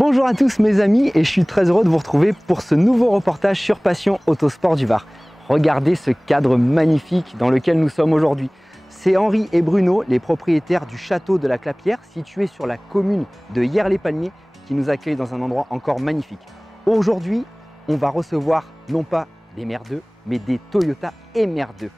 Bonjour à tous mes amis et je suis très heureux de vous retrouver pour ce nouveau reportage sur Passion Autosport du Var. Regardez ce cadre magnifique dans lequel nous sommes aujourd'hui. C'est Henri et Bruno, les propriétaires du château de la Clapière, situé sur la commune de Hier-les-Palmiers, qui nous accueillent dans un endroit encore magnifique. Aujourd'hui, on va recevoir non pas des merdeux, mais des Toyota MR2.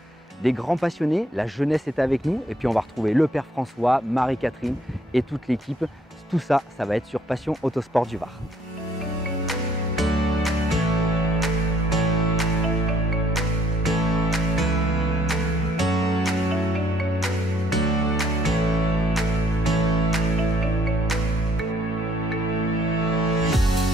Des grands passionnés, la jeunesse est avec nous, et puis on va retrouver le père François, Marie-Catherine et toute l'équipe. Tout ça, ça va être sur Passion Autosport du Var.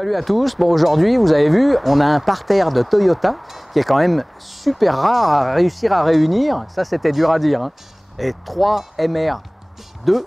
Salut à tous, bon aujourd'hui vous avez vu on a un parterre de Toyota qui est quand même super rare à réussir à réunir, ça c'était dur à dire, hein. et 3 MR2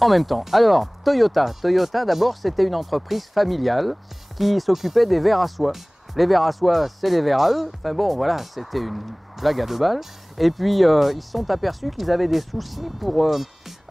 en même temps. Alors Toyota, Toyota d'abord c'était une entreprise familiale qui s'occupait des verres à soie. Les verres à soie c'est les verres à eux, enfin bon voilà c'était une blague à deux balles. Et puis euh, ils se sont aperçus qu'ils avaient des soucis pour euh,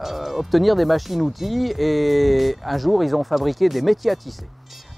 euh, obtenir des machines-outils et un jour ils ont fabriqué des métiers à tisser.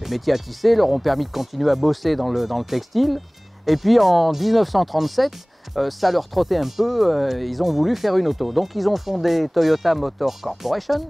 Les métiers à tisser leur ont permis de continuer à bosser dans le, textile. Et puis en 1937, euh, ça leur trottait un peu, euh, ils ont voulu faire une auto. Donc ils ont fondé Toyota Motor Corporation,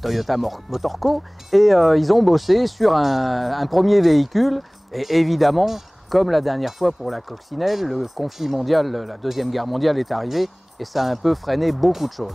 Toyota Motor Co, et euh, ils ont bossé sur un, premier véhicule. Et évidemment, comme la dernière fois pour la coccinelle, le conflit mondial, la Deuxième Guerre mondiale est arrivé et ça a un peu freiné beaucoup de choses.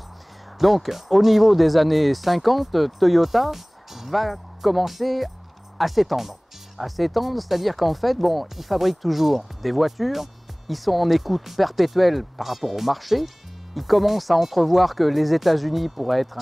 Donc au niveau des années 50, Toyota va commencer à s'étendre. À s'étendre, c'est-à-dire qu'en fait, bon, ils fabriquent toujours des voitures, ils sont en écoute perpétuelle par rapport au marché, ils commencent à entrevoir que les États-Unis pourraient être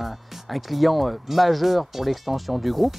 un, client majeur pour l'extension du groupe.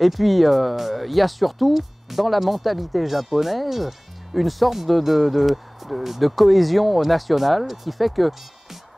Et puis, euh, il y a surtout, dans la mentalité japonaise, une sorte de, de, de, de cohésion nationale qui fait que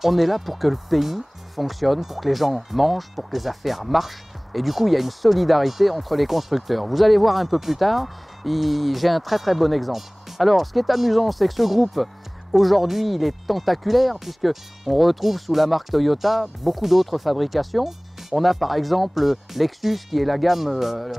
on est là pour que le pays fonctionne, pour que les gens mangent, pour que les affaires marchent. Et du coup, il y a une solidarité entre les constructeurs. Vous allez voir un peu plus tard, j'ai un très très bon exemple. Alors, ce qui est amusant, c'est que ce groupe, aujourd'hui, il est tentaculaire, puisqu'on retrouve sous la marque Toyota beaucoup d'autres fabrications. On a par exemple Lexus, qui est la gamme euh,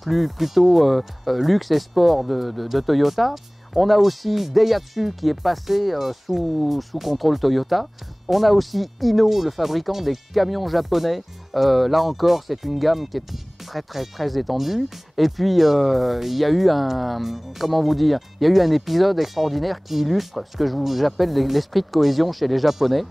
plus, plutôt euh, luxe et sport de Toyota. On a aussi Daihatsu qui est passé euh, sous, contrôle Toyota. On a aussi Hino, le fabricant des camions japonais. Euh, là encore, c'est une gamme qui est très très étendue. Et puis euh, il y a eu un comment vous dire, il y a eu un épisode extraordinaire qui illustre ce que j'appelle l'esprit de cohésion chez les Japonais.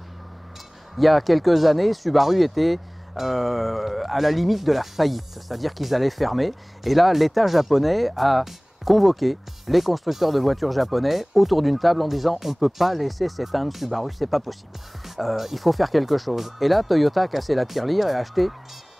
Il y a quelques années, Subaru était à la limite de la faillite, c'est-à-dire qu'ils allaient fermer. Et là, l'État japonais a convoquer les constructeurs de voitures japonais autour d'une table en disant on ne peut pas laisser s'éteindre Subaru, c'est pas possible. Euh, il faut faire quelque chose. Et là, Toyota a cassé la tirelire et a acheté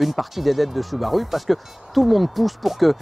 une partie des dettes de Subaru parce que tout le monde pousse pour que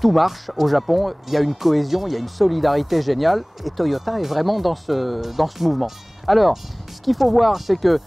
tout marche au Japon. Il y a une cohésion, il y a une solidarité géniale et Toyota est vraiment dans ce, dans ce mouvement. Alors, ce qu'il faut voir, c'est que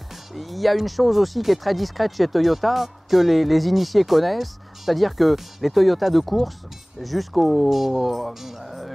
il y a une chose aussi qui est très discrète chez Toyota, que les, les initiés connaissent, c'est-à-dire que les Toyota de course, jusqu'au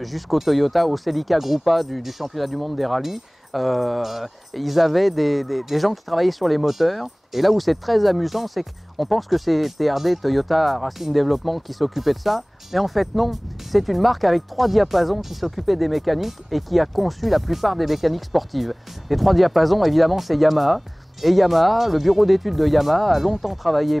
euh, Toyota, au Celica Groupa du, championnat du monde des rallyes, euh, ils avaient des, gens qui travaillaient sur les moteurs. Et là où c'est très amusant, c'est qu'on pense que c'est TRD, Toyota Racing Development, qui s'occupait de ça. Mais en fait, non. C'est une marque avec trois diapasons qui s'occupait des mécaniques et qui a conçu la plupart des mécaniques sportives. Les trois diapasons, évidemment, c'est Yamaha. Et Yamaha, le bureau d'études de Yamaha a longtemps travaillé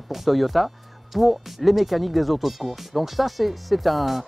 pour Toyota pour les mécaniques des autos de course. Donc ça, c'est un,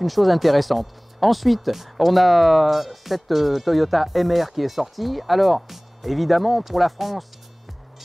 une chose intéressante. Ensuite, on a cette euh, Toyota MR qui est sortie. Alors, évidemment, pour la France,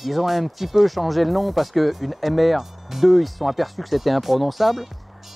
ils ont un petit peu changé le nom parce qu'une MR2, ils se sont aperçus que c'était imprononçable.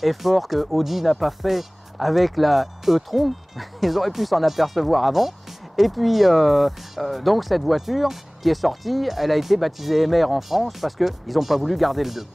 Effort que Audi n'a pas fait avec la e-tron. Ils auraient pu s'en apercevoir avant. Et puis, euh, euh, donc, cette voiture qui est sortie, elle a été baptisée MR en France parce qu'ils n'ont pas voulu garder le 2.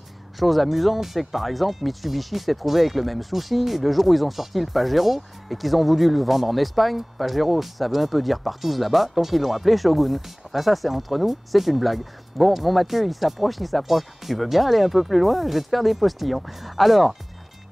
Chose amusante, c'est que par exemple, Mitsubishi s'est trouvé avec le même souci. Le jour où ils ont sorti le Pajero et qu'ils ont voulu le vendre en Espagne, Pajero, ça veut un peu dire partout là-bas, donc ils l'ont appelé Shogun. Enfin, ça, c'est entre nous, c'est une blague. Bon, mon Mathieu, il s'approche, il s'approche. Tu veux bien aller un peu plus loin? Je vais te faire des postillons. Alors,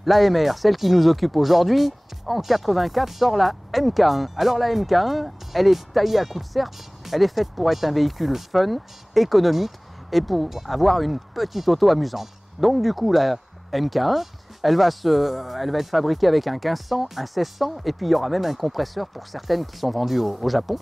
la MR, celle qui nous occupe aujourd'hui, en 84 sort la MK1. Alors la MK1, elle est taillée à coups de serpe, elle est faite pour être un véhicule fun, économique et pour avoir une petite auto amusante. Donc du coup la MK1, elle va, être fabriquée avec un 1500, un 1600 et puis il y aura même un compresseur pour certaines qui sont vendues au, Japon.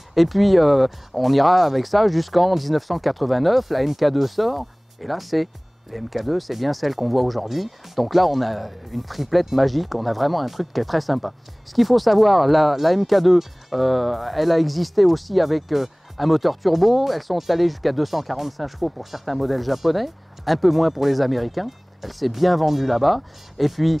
Et puis euh, on ira avec ça jusqu'en 1989, la MK2 sort et là c'est les MK2, c'est bien celle qu'on voit aujourd'hui. Donc là, on a une triplette magique, on a vraiment un truc qui est très sympa. Ce qu'il faut savoir, la, MK2, euh, elle a existé aussi avec euh, un moteur turbo. Elles sont allées jusqu'à 245 chevaux pour certains modèles japonais, un peu moins pour les Américains. Elle s'est bien vendue là-bas. Et puis,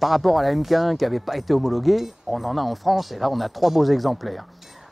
par rapport à la MK1 qui n'avait pas été homologuée, on en a en France et là, on a trois beaux exemplaires.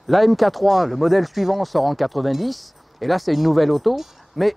La MK3, le modèle suivant, sort en 90. Et là, c'est une nouvelle auto, mais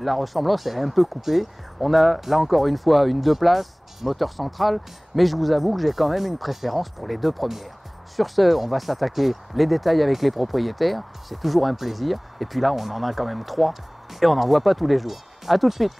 la ressemblance est un peu coupée. On a là encore une fois une deux places, moteur central, mais je vous avoue que j'ai quand même une préférence pour les deux premières. Sur ce, on va s'attaquer les détails avec les propriétaires, c'est toujours un plaisir. Et puis là, on en a quand même trois et on n'en voit pas tous les jours. A tout de suite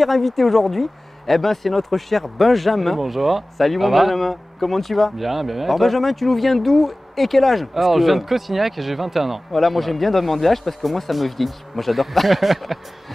premier invité aujourd'hui, eh ben, c'est notre cher Benjamin. bonjour. Salut mon Benjamin, comment tu vas? Bien, bien, bien. Alors Benjamin, tu nous viens d'où et quel âge? Alors je viens de Cotignac et j'ai 21 ans. Voilà, moi j'aime bien demander l'âge parce que moi ça me vieillit. Moi j'adore.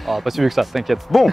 oh, pas si vieux que ça, t'inquiète. Bon,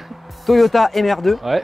Toyota MR2. Ouais.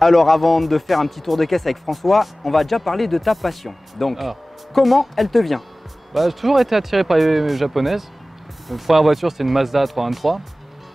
Alors avant de faire un petit tour de caisse avec François, on va déjà parler de ta passion. Donc, ah. comment elle te vient? Bah, J'ai toujours été attiré par les japonaises. La première voiture c'était une Mazda 323.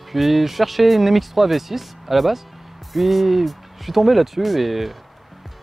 Puis je cherchais une MX3 V6 à la base. Puis je suis tombé là-dessus et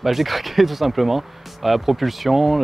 bah, j'ai craqué tout simplement. La propulsion,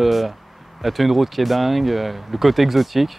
la tenue de route qui est dingue, euh, le côté exotique.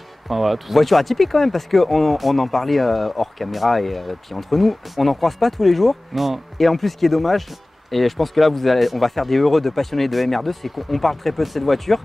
Voiture atypique quand même parce qu'on on en parlait euh, hors caméra et euh, puis entre nous, on n'en croise pas tous les jours. Non. Et en plus ce qui est dommage, et je pense que là vous allez, on va faire des heureux de passionnés de MR2, c'est qu'on parle très peu de cette voiture.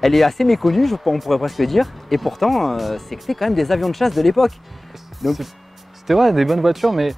Elle est assez méconnue, on pourrait presque dire, et pourtant c'est que c'était quand même des avions de chasse de l'époque. C'était vrai, des bonnes voitures, mais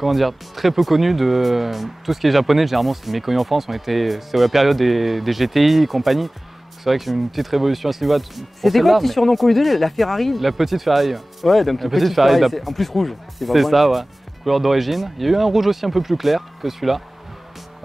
comment dire, très peu connues de tout ce qui est japonais. Généralement, c'est méconnu en France. On était, c'est la période des, GTI et compagnie. C'est vrai y a une petite révolution à ce niveau. C'était quoi le petit surnom qu'on lui donnait La Ferrari? La petite Ferrari. Ouais, donc la petite, Ferrari. en plus rouge. C'est ça, ouais. Couleur d'origine. Il y a eu un rouge aussi un peu plus clair que celui-là.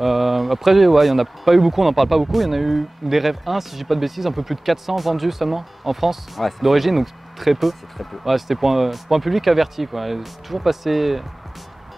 Euh, après, ouais, il n'y en a pas eu beaucoup, on n'en parle pas beaucoup. Il y en a eu des rêves 1, si je dis pas de bêtises, un peu plus de 400 vendus seulement en France d'origine. Donc Très peu. C'est très peu. Ouais, c'était pour, un public averti, quoi. Toujours passé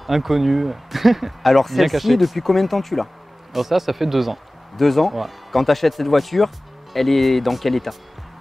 inconnu. Alors celle-ci, depuis combien de temps tu l'as Alors ça, ça fait deux ans. Deux ans Quand tu achètes cette voiture, elle est dans quel état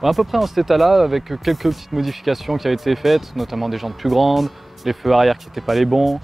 À peu près en cet état-là, avec quelques petites modifications qui avaient été faites, notamment des jantes plus grandes, les feux arrière qui n'étaient pas les bons,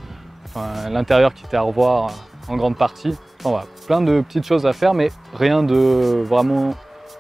l'intérieur qui était à revoir en grande partie. Enfin, voilà, plein de petites choses à faire, mais rien de vraiment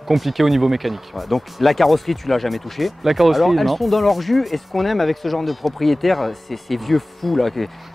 compliqué au niveau mécanique. donc la carrosserie, tu l'as jamais touchée. La carrosserie, Alors, elles sont dans leur jus. Et ce qu'on aime avec ce genre de propriétaires, ces vieux fous là,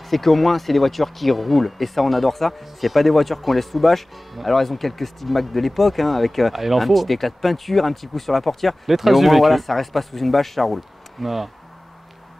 c'est qu'au moins c'est des voitures qui roulent. Et ça, on adore ça. C'est pas des voitures qu'on laisse sous bâche. Alors elles ont quelques stigmates de l'époque, hein, avec euh, ah, un petit éclat de peinture, un petit coup sur la portière. Les traces Mais au moins, voilà, ça reste pas sous une bâche, ça roule.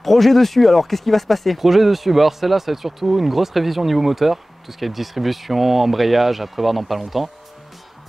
Projet dessus, alors qu'est-ce qui va se passer? Projet dessus, bah alors celle-là, ça va être surtout une grosse révision au niveau moteur, tout ce qui est distribution, embrayage à prévoir dans pas longtemps.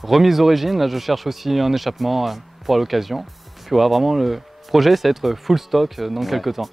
Remise d'origine, là je cherche aussi un échappement euh, pour l'occasion. Puis voilà, vraiment le projet c'est être full stock euh, dans quelques temps.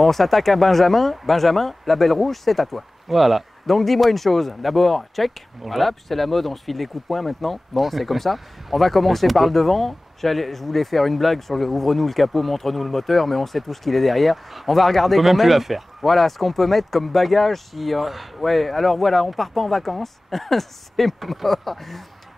Bon, on s'attaque à Benjamin. Benjamin, la belle rouge, c'est à toi. Voilà. Donc dis-moi une chose, d'abord check, voilà, c'est la mode, on se file les coups de poing maintenant, bon c'est comme ça. On va commencer par le devant, Je voulais faire une blague sur le ouvre-nous le capot, montre-nous le moteur, mais on sait tout ce qu'il est derrière. On va regarder On peut quand même même. plus la faire. Voilà ce qu'on peut mettre comme bagage si. euh, ouais, alors voilà, on part pas en vacances. c'est mort.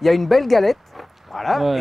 Il y a une belle galette. Voilà. Ouais,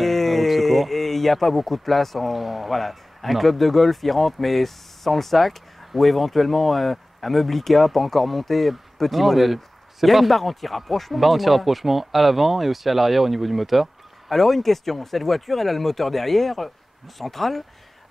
et il n'y a pas beaucoup de place. En, voilà. Un Non. club de golf, il rentre, mais sans le sac. Ou éventuellement euh, un meuble Ikea, pas encore monté, petit Non, modèle. Il y a une barre anti-rapprochement. barre anti-rapprochement à l'avant et aussi à l'arrière au niveau du moteur. Alors une question, cette voiture, elle a le moteur derrière, euh, central.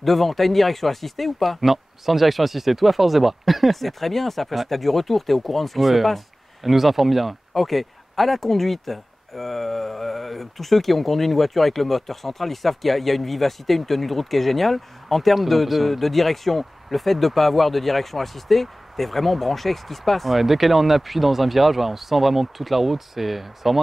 Devant, tu as une direction assistée ou pas? Non, sans direction assistée, tout à force des bras. C'est très bien ça, parce Ouais. que tu as du retour, tu es au courant de ce qui Ouais, se passe. Elle nous informe bien. Ok. À la conduite, euh, tous ceux qui ont conduit une voiture avec le moteur central, ils savent qu'il y a- il y, a une vivacité, une tenue de route qui est géniale. En termes de, de- impressionnant. de direction, le fait de ne pas avoir de direction assistée, tu es vraiment branché avec ce qui se passe. Ouais, dès qu'elle est en appui dans un virage, on sent vraiment toute la route, c'est vraiment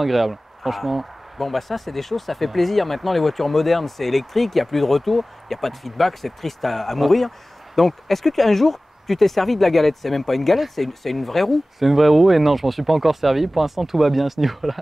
agréable. Franchement, Bon, bah ça, c'est des choses, ça fait Ouais. plaisir. Maintenant, les voitures modernes, c'est électrique, il n'y a plus de retour, il n'y a pas de feedback, c'est triste à, à mourir. Donc, est-ce que tu, un jour, tu t'es servi de la galette? C'est même pas une galette, c'est une, c'est une vraie roue. c'est une vraie roue et non, je m'en suis pas encore servi. Pour l'instant, tout va bien à ce niveau-là.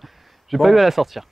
J'ai Bon. pas eu à la sortir.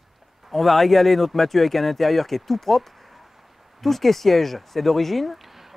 On va régaler notre Mathieu avec un intérieur qui est tout propre. Tout ce qui est siège, c'est d'origine.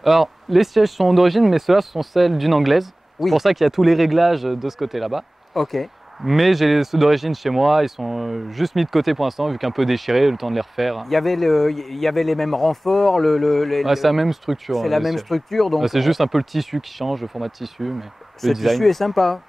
Alors, les sièges sont d'origine, mais ceux-là sont celles d'une anglaise. Oui. C'est pour ça qu'il y a tous les réglages de ce côté là-bas. Ok. Mais j'ai ceux d'origine chez moi, ils sont euh, juste mis de côté pour l'instant, vu qu'un peu déchirés, le temps de les refaire. Il y avait, le, il y avait les mêmes renforts, le, Ouais, c'est la même structure. c'est euh, la même siège. structure. Donc, Ouais, c'est juste un peu le tissu qui change, le format de tissu, mais ce le design. tissu est sympa.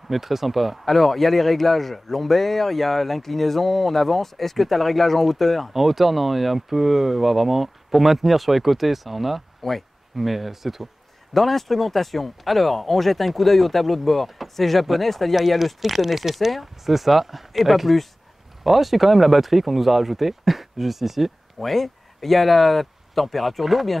Mais très sympa. Alors, il y a les réglages lombaires, il y a l'inclinaison, on avance. Est-ce que tu as le réglage en hauteur? En hauteur, non, il y a un peu, euh, ouais, vraiment, pour maintenir sur les côtés, ça en a. Ouais. Mais c'est tout. Dans l'instrumentation, alors, on jette un coup d'œil au tableau de bord. C'est japonais, c'est-à-dire il y a le strict nécessaire C'est ça. et pas plus. Oh, c'est quand même la batterie qu'on nous a rajoutée, juste ici. Oui. Il y a la température d'eau, bien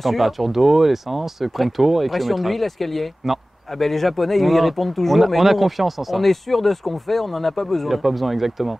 Température d'eau, l'essence, contour et sûr. Pression d'huile, est-ce qu'elle y est? Non. Ah ben les Japonais, ils y répondent toujours. On a, mais on a nous, confiance en ça. on est sûr de ce qu'on fait, on n'en a pas Il besoin. n'y a pas besoin exactement.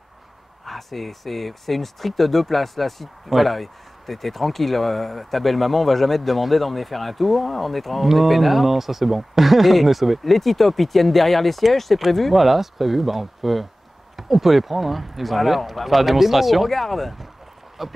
Ah, c'est- une stricte deux places. Là, si, Voilà, t'es tranquille. euh, ta belle maman va jamais te demander d'emmener faire un tour. hein, On est, on non, est non, ça c'est bon. Et on est sauvé. les T-top, ils tiennent derrière les sièges, c'est prévu? Voilà, c'est prévu. Bah, on, peut, on peut les prendre, hein, les enlever, Voilà, on va faire la démo, démonstration. regarde. Hop.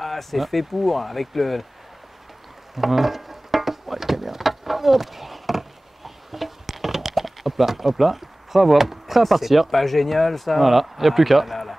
Ah, c'est Ouais. fait pour, avec le. Ouais. Ouais, galère. Hop. Hop là, hop là. Prêt à, voir, prêt à partir. Pas génial ça. Voilà, y a plus qu'à. là là.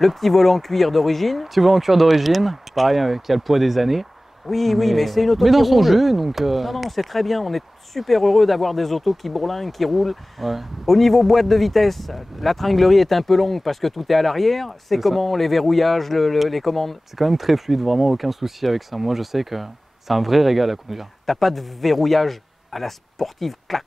Le petit volant cuir d'origine. Vois en cuir d'origine, pareil, euh, qui a le poids des années. Oui, oui, mais c'est une auto Mais qui dans son roule. jus, donc. euh, Non, non, c'est très bien. On est super heureux d'avoir des autos qui bourlinguent, qui roulent. ouais. Au niveau boîte de vitesse, la tringlerie est un peu longue parce que tout est à l'arrière. C'est comment les verrouillages, le- le- les commandes? C'est quand même très fluide, vraiment aucun souci avec ça. Moi, je sais que c'est un vrai régal à conduire. T'as pas de verrouillage à la sportive, clac,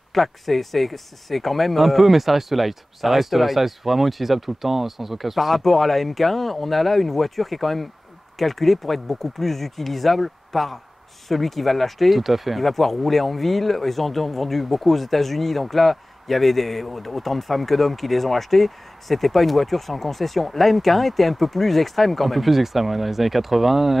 clac. C'est- C'est c'est quand même. Un euh, peu, mais ça reste light. Ça, ça reste reste, light. ça reste vraiment utilisable tout le temps, sans aucun souci. Par rapport à la MK1, on a là une voiture qui est quand même calculée pour être beaucoup plus utilisable par celui qui va l'acheter. Tout à fait. Il va pouvoir rouler en ville. Ils ont vendu beaucoup aux États-Unis, donc là, il y avait des- autant de femmes que d'hommes qui les ont achetés. C'était pas une voiture sans concession. La MK1 était un peu plus extrême quand un même. peu plus extrême, ouais, dans les années 80.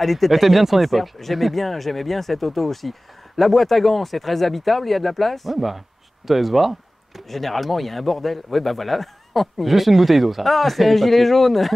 Elle était, Elle était bien de son époque. J'aimais bien, j'aimais bien cette auto aussi. La boîte à gants, c'est très habitable. Il y a de la place? ouais, bah, je te laisse voir. Généralement, il y a un bordel. Oui, bah voilà. Juste une bouteille d'eau, ça. Ah, c'est un gilet jaune.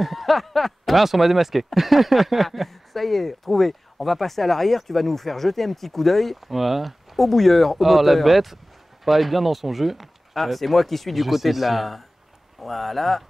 Ah, on m'a démasqué. Ça y est, trouvé. On va passer à l'arrière. Tu vas nous faire jeter un petit coup d'œil Voilà. au bouilleur, au Alors, la moteur. bête, pareil, bien dans son jus. Ah, Ouais. c'est moi qui suis du côté de la. Voilà.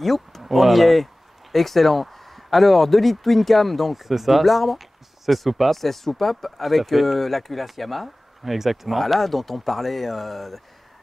Youp, on y est. Excellent. Alors, 2 litres Twin Cam, donc C'est ça. double arbre, C'est soupape. 16 soupapes avec fait. euh, la culasse Yamaha, Exactement. voilà, dont on parlait. euh,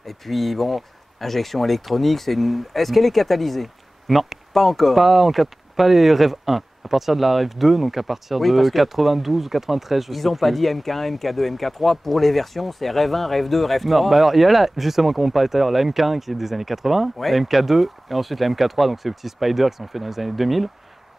et puis, bon, injection électronique, c'est une. Est-ce qu'elle est catalysée? Non. Pas encore. Pas, en quat- pas les rêves 1. À partir de la rêve 2, donc à partir Oui, de parce que 92 ou 93, je Ils n'ont pas dit MK1, MK2, MK3 pour les versions, c'est Rêve 1, Rêve 2, Rêve 3. Non, bah alors il y a là, justement, comme on parlait tout à l'heure, la MK1 qui est des années 80, Ouais. la MK2 et ensuite la MK3, donc c'est les petits Spider qui sont faits dans les années 2000.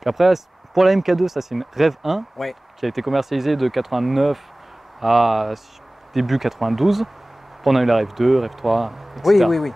Puis après, pour la MK2, ça c'est une Rêve 1 Ouais. qui a été commercialisée de 89 à début 92. Puis on a eu la Rêve 2, Rêve 3, oui, etc. oui, oui.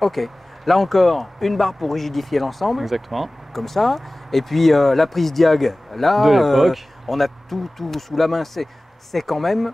Ok. Là encore, une barre pour rigidifier l'ensemble, Exactement. comme ça. Et puis euh, la prise diag, là, De euh, on a tout, tout sous la main. C'est, c'est quand même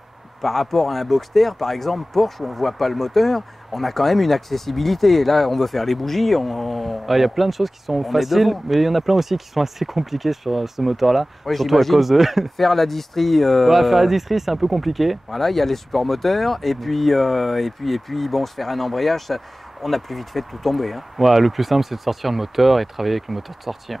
par rapport à un Boxster, par exemple, Porsche, où on ne voit pas le moteur, on a quand même une accessibilité. Là, on veut faire les bougies, on... Ah, Il y a plein de choses qui sont On faciles, mais il y en a plein aussi qui sont assez compliquées sur euh, ce moteur-là, Oui, surtout à cause de. Faire la distrie, euh, Voilà, faire la distrie, c'est un peu compliqué. voilà, il y a les supports moteurs, et puis, euh, et puis, et puis bon, se faire un embrayage, ça- on a plus vite fait de tout tomber. hein. Voilà, le plus simple, c'est de sortir le moteur et travailler avec le moteur de sortie. hein.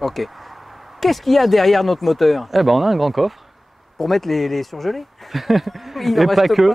Ok. Qu'est-ce qu'il y a derrière notre moteur? Eh ben, on a un grand coffre. Pour mettre les, les surgelés Il Et en pas reste que.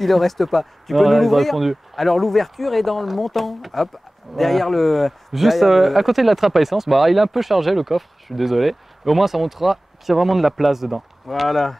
Il en reste pas. Tu peux nous l'ouvrir. Alors l'ouverture est dans le montant. Hop, derrière le. Juste derrière euh, le- à côté de la trappe à essence. Bah, il est un peu chargé le coffre, je suis désolé. Mais au moins, ça montrera qu'il y a vraiment de la place dedans. Voilà.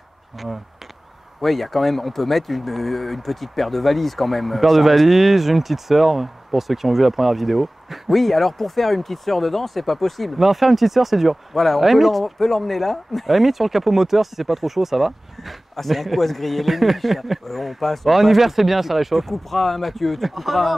Ouais. Oui, il y a quand même. On peut mettre une, euh, une petite paire de valises quand même. Une paire de valises, une petite sœur, pour ceux qui ont vu la première vidéo. Oui, alors pour faire une petite sœur dedans, c'est pas possible. Ben, faire une petite sœur, c'est dur. Voilà, on À peut limite- l'emmener là. À la limite, sur le capot moteur, si c'est pas trop chaud, ça va. Ah, c'est un coup à se griller les niches. Euh, on passe. on Bon, en passe. hiver, c'est bien, ça Tu réchauffe. couperas, hein, Mathieu. Tu couperas.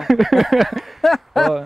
Ouais.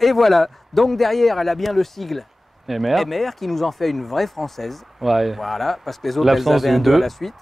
Et voilà. Donc derrière, elle a bien le sigle. MR qui nous en fait une vraie française. Ouais. Voilà, parce que les autres, elles avaient un du 2 à deux. la suite.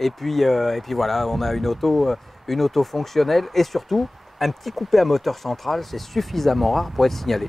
Et puis, euh, et puis voilà, on a une auto, euh, une auto fonctionnelle et surtout un petit coupé à moteur central, c'est suffisamment rare pour être signalé.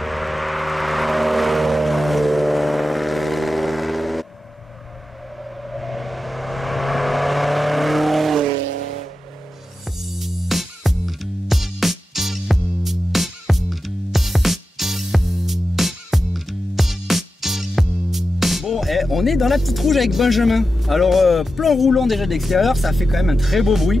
Bon, eh, on est dans la petite rouge avec Benjamin. Alors, euh, plan roulant déjà de l'extérieur, ça fait quand même un très beau bruit.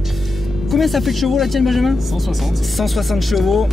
Combien ça fait de chevaux la tienne, Benjamin? 160. 160 chevaux.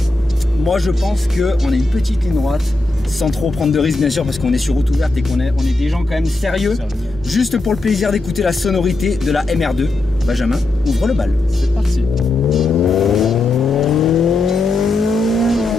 Moi, je pense qu'on a une petite ligne droite, sans trop prendre de risques, bien sûr, parce qu'on est sur route ouverte et qu'on est, on est des gens quand même sérieux. Juste pour le plaisir d'écouter la sonorité de la MR2. Benjamin, ouvre le bal. C'est parti.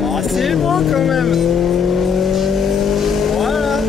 Oh, c'est beau quand même Voilà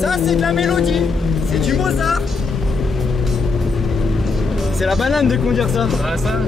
Ça c'est de la mélodie, C'est la banane de conduire ça, Ah, ça,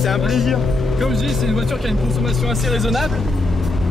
c'est un plaisir comme je dis, c'est une voiture qui a une consommation assez raisonnable.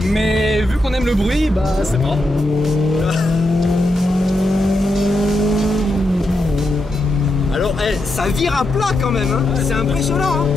Mais vu qu'on aime le bruit, bah c'est mort. Alors eh, ça vire à plat quand même, hein. c'est impressionnant hein.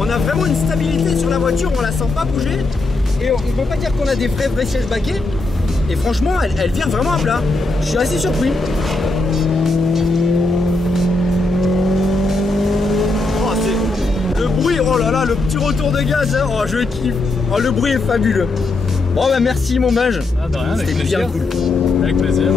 On a vraiment une stabilité sur la voiture, on la sent pas bouger Et on peut pas dire qu'on a des vrais vrais sièges baquets Et franchement elle, elle vire vraiment à plat Je suis assez surpris le petit retour de gaz, hein. oh je kiffe. Oh le bruit est fabuleux. Bon bah merci mon mage. Ah, de rien, avec C'était bien cool. Avec plaisir.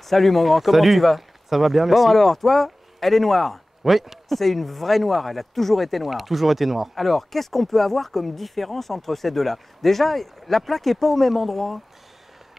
Salut mon grand, comment Salut. tu vas? Ça va bien, merci. Bon alors, toi, elle est noire. Oui. C'est une vraie noire, elle a toujours été noire. Toujours été noir. Alors, qu'est-ce qu'on peut avoir comme différence entre ces deux-là? Déjà, la plaque n'est pas au même endroit.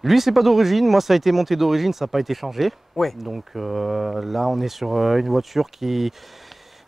Lui, c'est pas d'origine. Moi, ça a été monté d'origine, ça n'a pas été changé. Ouais. Donc euh, là, on est sur euh, une voiture qui,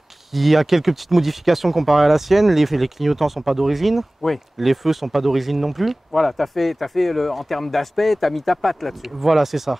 qui a quelques petites modifications comparées à la sienne. Les, les clignotants sont pas d'origine. Oui. Les feux sont pas d'origine non plus. Voilà, tu as fait, fait le, en termes d'aspect, tu as mis ta patte là-dessus. Voilà, c'est ça.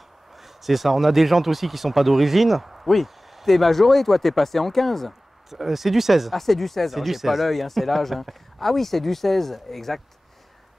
C'est ça. On a des jantes aussi qui sont pas d'origine. Oui. T'es majoré, toi, t'es passé en 15. Euh, c'est du 16. Ah, c'est du 16. C'est Alors, du j'ai pas 16. l'œil, hein, c'est l'âge. hein. Ah oui, c'est du 16, exact.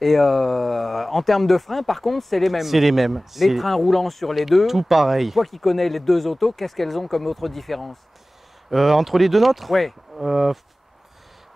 Et euh, en termes de freins, par contre, c'est les mêmes. C'est les mêmes. Les C'est freins roulants sur les deux. tout pareil. Toi qui connais les deux autos, qu'est-ce qu'elles ont comme autre différence? Euh, entre les deux nôtres, Euh,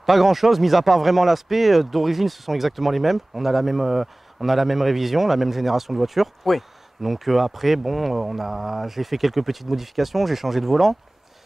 pas grand chose, mis à part vraiment l'aspect. D'origine, ce sont exactement les mêmes. On a la même, on a la même révision, la même génération de voitures. Oui. Donc euh, après, bon, euh, on a, j'ai fait quelques petites modifications. J'ai changé de volant.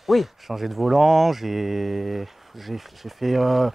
Oui. Changé de volant. J'ai, j'ai, j'ai fait, euh,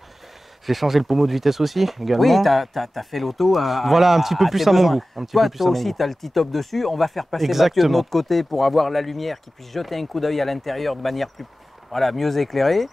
j'ai changé le pommeau de vitesse aussi également. oui, tu as, fait l'auto à, voilà, un petit peu à plus à mon goût. Un petit Toi, peu plus toi à mon aussi, goût. tu as le petit top dessus. On va faire passer Mathieu de notre côté pour avoir la lumière qui puisse jeter un coup d'œil à l'intérieur de manière plus, voilà, mieux éclairée.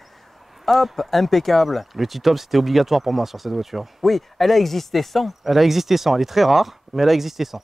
Hop, impeccable. Le T-top, c'était obligatoire pour moi sur cette voiture. Oui, elle a existé sans. Elle a existé sans. Elle est très rare, mais elle a existé sans.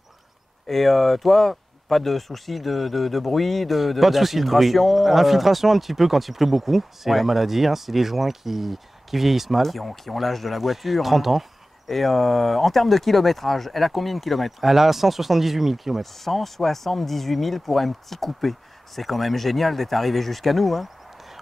Et euh, toi, pas de soucis de, de- de bruit, de, de- Pas de souci de bruit. d'infiltration, euh, Infiltration un petit peu quand il pleut beaucoup. C'est Ouais. la maladie. hein, C'est les joints qui, qui vieillissent mal. qui ont, qui ont l'âge de la voiture. 30 hein. ans. Et euh, en termes de kilométrage, elle a combien de kilomètres? Elle a 178 000 km. 178 000 pour un petit coupé. C'est quand même génial d'être arrivé jusqu'à nous. hein.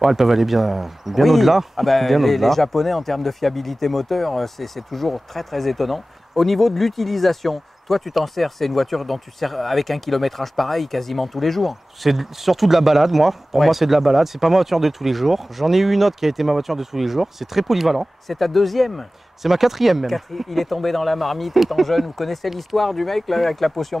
Oh, elles peuvent aller bien, bien Oui. au-delà. Ah ben, les, au-delà. les Japonais, en termes de fiabilité moteur, euh, c'est toujours très très étonnant. Au niveau de l'utilisation, toi tu t'en sers, c'est une voiture dont tu sers avec un kilométrage pareil quasiment tous les jours. C'est surtout de la balade, moi. Pour Ouais. moi, c'est de la balade. C'est pas ma voiture de tous les jours. J'en ai eu une autre qui a été ma voiture de tous les jours. C'est très polyvalent. C'est ta deuxième. C'est ma quatrième même. Quatri- Il est tombé dans la marmite étant jeune. Vous connaissez l'histoire du mec là, avec la potion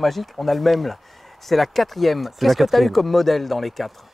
magique? On a le même là. C'est la quatrième. Qu'est-ce que tu as eu comme modèle dans les quatre?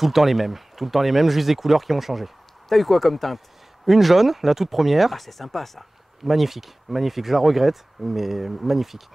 Tout le temps les mêmes. Tout le temps les mêmes, juste des couleurs qui ont changé. Tu as eu quoi comme teinte? Une jaune, la toute première. Ah, c'est sympa ça. Magnifique, magnifique. Je la regrette, mais magnifique.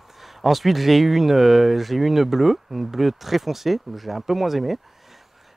Ensuite, j'ai eu une, euh, j'ai eu une bleue, une bleue très foncée. J'ai un peu moins aimé.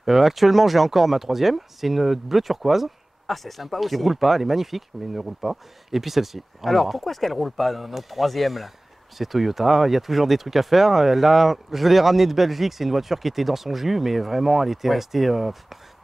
Euh, actuellement, j'ai encore ma troisième. C'est une bleue turquoise Ah, c'est sympa qui aussi. roule pas. Elle est magnifique, mais ne roule pas. Et puis celle-ci. Alors, noir. pourquoi est-ce qu'elle roule pas, notre troisième là? C'est Toyota. Il y a toujours des trucs à faire. Euh, Là, je l'ai ramenée de Belgique. C'est une voiture qui était dans son jus, mais vraiment, elle était Ouais. restée euh,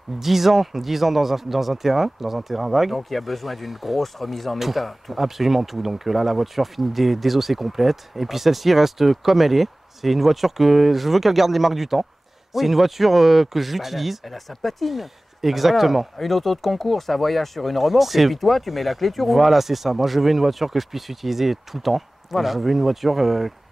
10 ans, 10 ans dans un, dans un terrain, dans un terrain vague. Donc, il y a besoin d'une grosse remise en état. Tout. Absolument tout. Donc euh, là, la voiture finit dé- désossée complète. Et puis celle-ci reste comme elle est. C'est une voiture que je veux qu'elle garde les marques du temps. Oui. C'est une voiture euh, que Bah, elle, j'utilise. elle a sa patine. Exactement. Voilà. Une auto de concours, ça voyage sur une remorque C'est- et puis toi, tu mets la clé, tu roules. Voilà, c'est ça. Moi, je veux une voiture que je puisse utiliser tout le temps. Voilà. Je veux une voiture euh,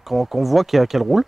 qu'on voit qu'elle roule.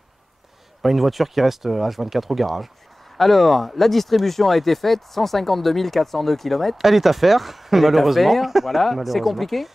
Pas une voiture qui reste euh, H24 au garage. Alors, la distribution a été faite, 152 402 km. Elle est à faire, malheureusement. Voilà, c'est compliqué?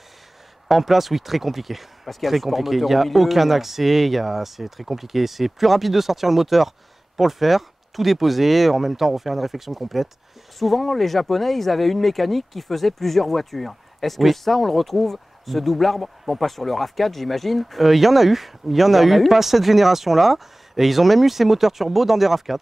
En place, oui, très compliqué. parce qu'il y a Très compliqué. Il n'y a milieu, aucun y accès. y C'est très compliqué. C'est plus rapide de sortir le moteur pour le faire, tout déposer, en même temps refaire une réflexion complète. Souvent, les Japonais, ils avaient une mécanique qui faisait plusieurs voitures. Est-ce que Oui. ça, on le retrouve, ce double arbre Bon, pas sur le RAV4, j'imagine. Euh, Il y en a eu, il y en a eu, pas cette génération-là. Et ils ont même eu ces moteurs turbo dans des RAV4.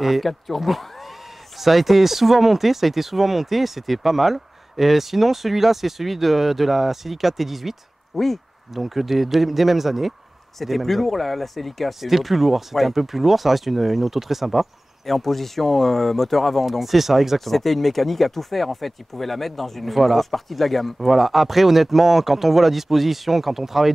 Un Et- RAV4 turbo. Ça a été souvent monté, ça a été souvent monté, c'était pas mal. Et sinon, celui-là, c'est celui de, de la Celica T18, Oui, donc euh, des, de- des mêmes années. c'était plus lourd la, la Celica. C'était plus lourd, c'était Ouais. un peu plus lourd, ça reste une, une auto très sympa. Et en position euh, moteur avant. Donc, C'est ça, exactement. c'était une mécanique à tout faire en fait. Ils pouvaient la mettre dans une, une Voilà. grosse partie de la gamme. Voilà. Après, honnêtement, quand on voit la disposition, quand on travaille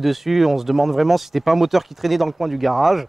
dessus, on se demande vraiment si c'était pas un moteur qui traînait dans le coin du garage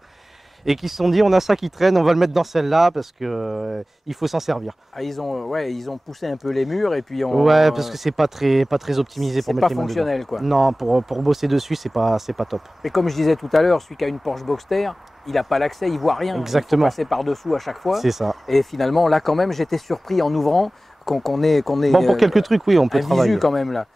et qui se sont dit on a ça qui traîne, on va le mettre dans celle-là parce que euh, il faut s'en servir. Ah, ils, ont, euh, ouais, ils ont poussé un peu les murs et puis on. Ouais, parce que c'est pas très pas très optimisé pour mettre pas les mains dedans. fonctionnel quoi. Non, pour, pour bosser dessus, c'est pas c'est pas top. Et comme je disais tout à l'heure, celui qui a une Porsche Boxster, il n'a pas l'accès, il voit rien. Exactement. Il faut passer par-dessous à chaque fois. C'est ça. Et finalement, là, quand même, j'étais surpris en ouvrant qu'on ait, qu'on ait Bon, pour euh, quelques trucs, oui, on peut travailler. quand même là.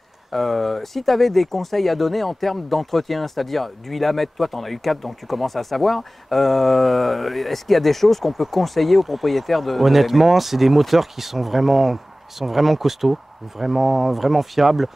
Euh, si tu avais des conseils à donner en termes d'entretien, c'est-à-dire d'huile à mettre, toi tu en as eu 4 donc tu commences à savoir, euh, est-ce qu'il y a des choses qu'on peut conseiller aux propriétaires de de Honnêtement, c'est des moteurs qui sont vraiment, qui sont vraiment costauds, vraiment, vraiment fiables.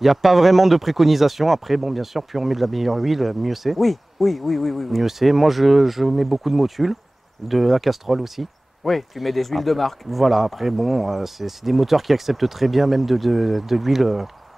Il n'y a pas vraiment de préconisation. Après, bon, bien sûr, plus on met de la meilleure huile, mieux c'est. Oui, oui, oui, oui, Mieux c'est. Moi, je, je mets beaucoup de motules, de la Castrol aussi. Oui, tu mets des huiles de marque. Voilà, après, bon, euh, c'est des moteurs qui acceptent très bien même de, de, de l'huile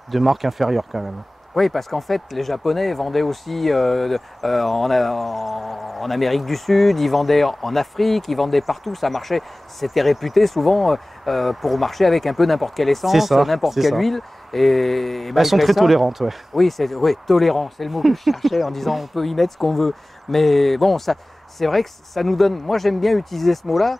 de marque inférieure quand même. Oui, parce qu'en fait, les Japonais vendaient aussi euh, euh, en, en- en Amérique du Sud, ils vendaient en Afrique, ils vendaient partout, ça marchait. C'était réputé souvent euh, pour marcher avec un peu n'importe quelle essence, n'importe quelle ça. huile. Et, Elles sont très ça- tolérantes, ouais. Oui, c'est oui, tolérant, c'est le mot que je cherchais en disant on peut y mettre ce qu'on veut. Mais bon, ça, c'est vrai que ça nous donne. Moi, j'aime bien utiliser ce mot-là.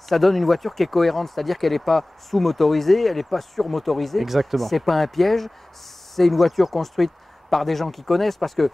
Ça donne une voiture qui est cohérente, c'est-à-dire qu'elle n'est pas sous-motorisée, elle n'est pas surmotorisée. Exactement. C'est pas un piège. C'est une voiture construite par des gens qui connaissent parce que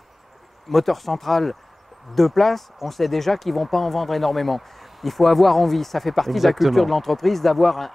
moteur central deux places, on sait déjà qu'ils vont pas en vendre énormément. Il faut avoir envie. Ça fait partie de la culture de l'entreprise d'avoir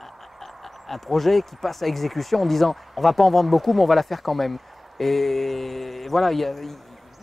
un, projet qui passe à exécution en disant on va pas en vendre beaucoup, mais on va la faire quand même. Et voilà, il y a,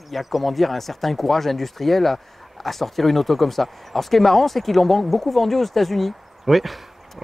il y a, comment dire un certain courage industriel à, à sortir une auto comme ça. Alors ce qui est marrant, c'est qu'ils l'ont beaucoup vendu aux États-Unis. Ouais,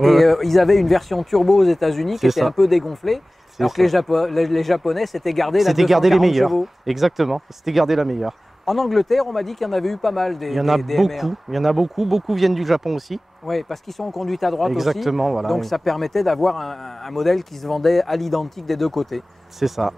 Et euh, ils avaient une version turbo aux États-Unis qui était ça. un peu dégonflée. Alors que les, Japo- les- les Japonais s'étaient gardés la gardés les 240 meilleurs. chevaux. Exactement. C'était garder la meilleure. En Angleterre, on m'a dit qu'il y en avait eu pas mal des Il y en a des- des MR. beaucoup. Il y en a beaucoup. Beaucoup viennent du Japon aussi. Oui, parce qu'ils sont en conduite à droite aussi. Exactement, voilà. Donc ça permettait d'avoir un, un modèle qui se vendait à l'identique des deux côtés. C'est ça.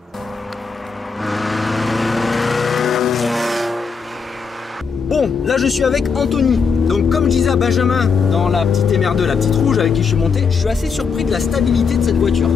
Bon, là je suis avec Anthony. Donc comme je disais à Benjamin dans la petite MR2, la petite rouge avec qui je suis monté, je suis assez surpris de la stabilité de cette voiture.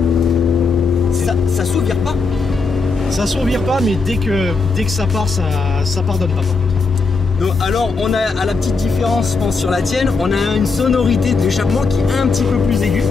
Ça, ça s'ouvre pas. Ça s'ouvre pas, mais dès que, dès que ça part, ça, ça pardonne pas. Donc, alors, on a à la petite différence, je pense, sur la tienne, on a une sonorité d'échappement qui est un petit peu plus aiguë.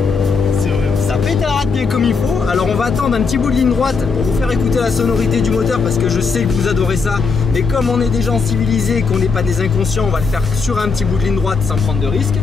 Pétarade bien comme il faut. Alors on va attendre un petit bout de ligne droite pour vous faire écouter la sonorité du moteur parce que je sais que vous adorez ça. Mais comme on est des gens civilisés, qu'on n'est pas des inconscients, on va le faire sur un petit bout de ligne droite sans prendre de risque.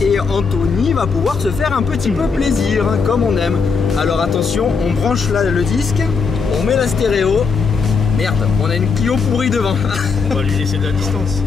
Et Anthony va pouvoir se faire un petit peu plaisir, comme on aime. Alors attention, on branche là le disque, on met la stéréo. Merde, on a une Clio pourrie devant. On va lui laisser de la distance.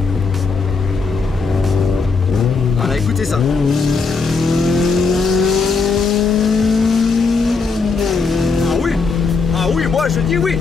Voilà, écoutez ça. Ah oui Ah oui, moi je dis oui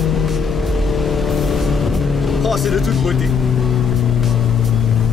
Oh, c'est de toute beauté.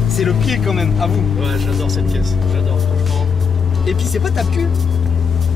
C'est le pied quand même, à vous. Ouais, j'adore cette pièce. J'adore, franchement. Et puis c'est pas tape-cul.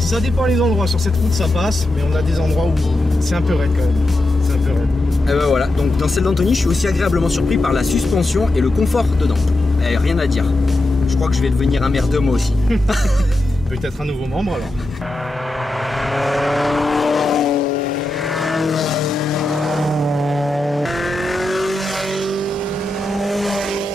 Ça dépend les endroits. Sur cette route, ça passe, mais on a des endroits où c'est un peu raide quand même. C'est un peu raide. Et ben voilà, donc dans celle d'Anthony, je suis aussi agréablement surpris par la suspension et le confort dedans. Eh, rien à dire. Je crois que je vais devenir un merdeux moi aussi. Peut-être un nouveau membre alors.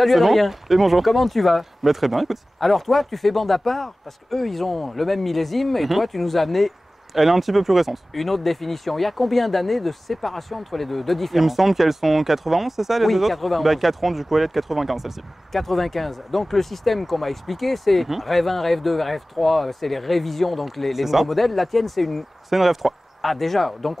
Salut C'est bon Adrien, Et bonjour. comment tu vas? Bah, très bien, écoute. Alors toi, tu fais bande à part parce qu'eux, ils ont le même millésime et Mhm. toi, tu nous as amené Elle est un petit peu plus récente. une autre définition. Il y a combien d'années de séparation entre les deux, de Il me différence semble qu'elles sont 91, c'est ça les Oui, deux autres? 91. Bah 4 ans, du coup elle est de 95 celle-ci. 95. Donc le système qu'on m'a expliqué, c'est Mhm. Rêve 1, Rêve 2, Rêve 3, euh, c'est les révisions, donc les, les nouveaux ça. modèles. La tienne, c'est une... C'est une Rêve 3. Ah déjà, donc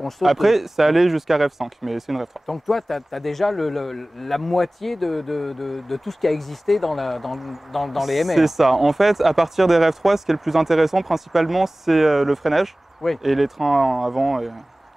on saute... Après, ça allait jusqu'à Rêve 5, mais c'est une Rêve 3. Donc toi, tu as, déjà le- le- la moitié de, de- de- de tout ce qui a existé dans, la, dans, dans- dans les MR. C'est ça. En fait, à partir des Rêve 3, ce qui est le plus intéressant principalement, c'est euh, le freinage. Oui. Et les trains avant. et-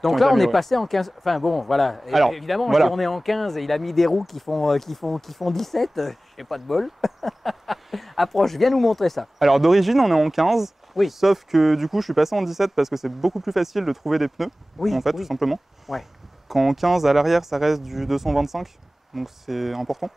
Donc là, on est passé en 15. Enfin bon, voilà. Et Alors, évidemment, voilà. si on est en 15 et il a mis des roues qui font, euh, qui font, qui font 17, euh, j'ai pas de bol. Approche, viens nous montrer ça. Alors d'origine, on est en 15. Oui. Sauf que du coup, je suis passé en 17 parce que c'est beaucoup plus facile de trouver des pneus, Oui, en fait, oui. tout simplement. Ouais. Quand en 15, à l'arrière, ça reste du 225. Donc c'est important.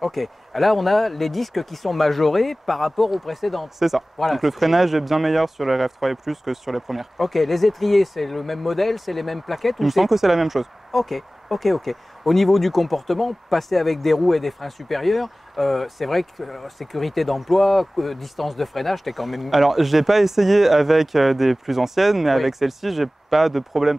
Ok. Là, on a les disques qui sont majorés par rapport aux précédentes. C'est ça. Voilà. Donc le freinage est bien meilleur sur les RF3 et plus que sur les premières. Ok. Les étriers, c'est le même modèle, c'est les mêmes plaquettes Il ou me c'est semble que c'est la même chose. Ok, ok, ok. Au niveau du comportement, passer avec des roues et des freins supérieurs, euh, c'est vrai que euh, sécurité d'emploi, euh, distance de freinage, t'es quand même. Alors j'ai pas essayé avec des plus anciennes, mais Oui. avec celle-ci, j'ai pas de problème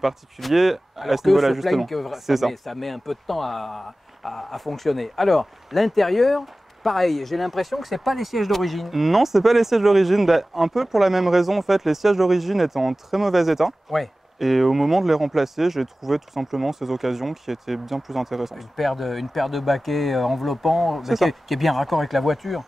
particulier à Alors ce que niveau-là justement. que ça, ça. met, ça met un peu de temps à, à- à fonctionner. Alors, l'intérieur, pareil, j'ai l'impression que c'est pas les sièges d'origine. Non, c'est pas les sièges d'origine. Bah, un peu pour la même raison en fait, les sièges d'origine étaient en très mauvais état. Ouais. Et au moment de les remplacer, j'ai trouvé tout simplement ces occasions qui étaient bien plus intéressantes. Une paire de, une paire de baquets euh, enveloppants est, qui est bien raccord avec la voiture.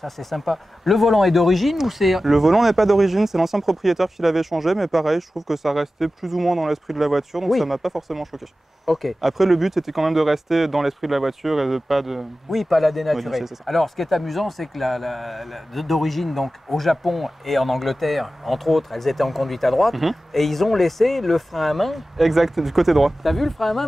Ça, c'est sympa. Le volant est d'origine ou c'est. Le volant n'est pas d'origine, c'est l'ancien propriétaire qui l'avait changé, mais pareil, je trouve que ça restait plus ou moins dans l'esprit de la voiture, donc Oui. ça m'a pas forcément choqué. Ok. Après, le but était quand même de rester dans l'esprit de la voiture et de pas de. Oui, pas la dénaturer. Oui. Alors, ce qui est amusant, c'est que la, la- la- d'origine, donc au Japon et en Angleterre, entre autres, elles étaient en conduite à droite, Mhm. et ils ont laissé le frein à main. Exact, du côté droit. T'as vu le frein à main,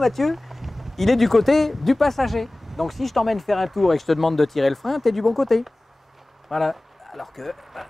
Mathieu? Il est du côté du passager. Donc, si je t'emmène faire un tour et que je te demande de tirer le frein, t'es du bon côté. Voilà. Alors que bah,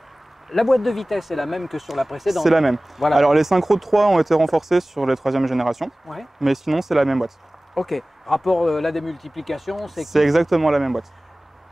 la boîte de vitesse est la même que sur la précédente. C'est la même. Voilà. Alors, les synchros de 3 ont été renforcés sur les troisième génération, Ouais. mais sinon, c'est la même boîte. Ok. Rapport euh, la démultiplication, c'est C'est exactement la même boîte.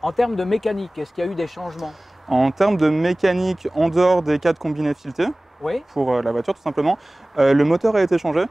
en termes de mécanique, est-ce qu'il y a eu des changements? En termes de mécanique, en dehors des quatre combinés filetés, Oui. pour euh, la voiture tout simplement, euh, le moteur a été changé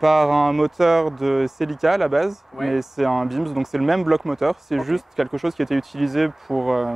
par un moteur de Celica à la base, Ouais. mais c'est un BIMS, donc c'est le même bloc moteur, c'est juste quelque chose qui était utilisé pour euh,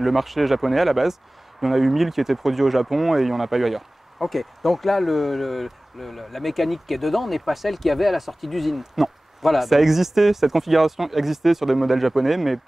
le marché japonais à la base. Il y en a eu 1000 qui étaient produits au Japon et il n'y en a pas eu ailleurs. Ok, donc là, le- le- le- la mécanique qui est dedans n'est pas celle qu'il y avait à la sortie d'usine. Non. Voilà. Ça donc, existait, cette configuration existait sur des modèles japonais, mais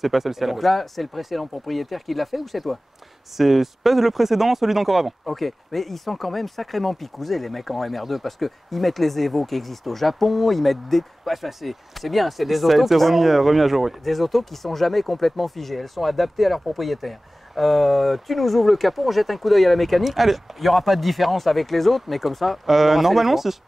c'est pas celle-ci donc là, c'est le précédent propriétaire qui l'a fait ou c'est toi? C'est pas le précédent, celui d'encore avant. Ok, mais ils sont quand même sacrément picousés les mecs en MR2 parce qu'ils mettent les Evo qui existent au Japon, ils mettent des. Enfin, c'est bien, c'est des Ça a autos été qui remis, sont- euh, remis à jour, oui. des autos qui sont jamais complètement figées, elles sont adaptées à leur propriétaire. Euh, tu nous ouvres le capot, on jette un coup d'œil à la mécanique. Allez. Il n'y aura pas de différence avec les autres, mais comme ça. Euh, normalement, si.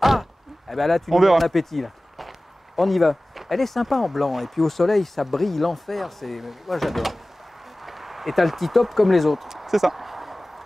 Ah Eh ben là, tu On nous mets en appétit. Là. On y va. Elle est sympa en blanc. Et puis au soleil, ça brille l'enfer. C'est... Moi, j'adore. Et t'as le petit top comme les autres. C'est ça.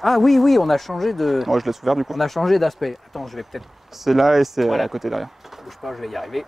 Ah oui, oui, on a changé de... Bon, je laisse ouvert du coup. On a changé d'aspect. Attends, je vais peut-être... C'est là et c'est Voilà. à côté derrière. Bouge pas, je vais y arriver.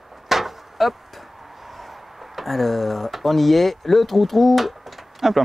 Hop. Alors, on y est. Le trou-trou,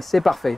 c'est parfait.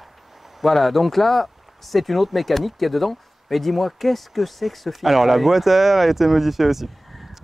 Voilà, donc là, c'est une autre mécanique qui est dedans. Mais dis-moi, qu'est-ce que c'est que ce filtre Alors la boîte à air a été modifiée aussi.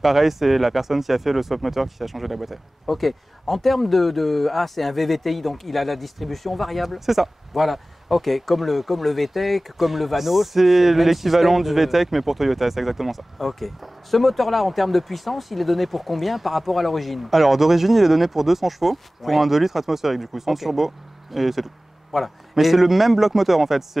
Pareil, c'est la personne qui a fait le swap moteur qui a changé la boîte à air. Ok. En termes de, de- Ah, c'est un VVTI, donc il a la distribution variable. C'est ça. Voilà. Ok, comme le, comme le VTEC, comme le Vanos. C'est l'équivalent du de- VTEC mais pour Toyota, c'est exactement ça. Ok. Ce moteur-là, en termes de puissance, il est donné pour combien par rapport à l'origine? Alors d'origine, il est donné pour 200 chevaux, pour Ouais. un 2 litres atmosphérique du coup, sans turbo, et c'est tout. Voilà. Mais c'est le même bloc moteur en fait, c'est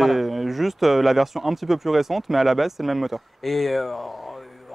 Voilà. juste euh, la version un petit peu plus récente, mais à la base c'est le même moteur. Et euh,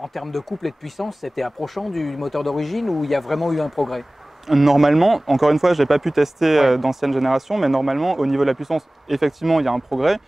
en termes de couple et de puissance, c'était approchant du moteur d'origine ou il y a vraiment eu un progrès? Normalement, encore une fois, j'ai pas pu tester Ouais. euh, d'ancienne génération, mais normalement au niveau de la puissance, effectivement, il y a un progrès.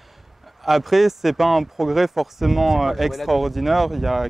Après, c'est pas un progrès forcément euh, extraordinaire. Il y a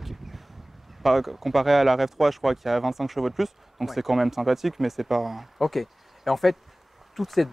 comparé à la Rev 3, je crois qu'il y a 25 chevaux de plus, donc Ouais. c'est quand même sympathique, mais c'est pas. Ok. Et en fait, toute cette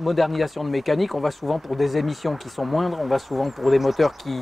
modernisation de mécanique, on va souvent pour des émissions qui sont moindres, on va souvent pour des moteurs qui,